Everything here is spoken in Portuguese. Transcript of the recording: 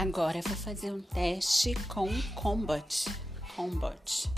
Agora eu vou fazer um teste com Combat. Combat.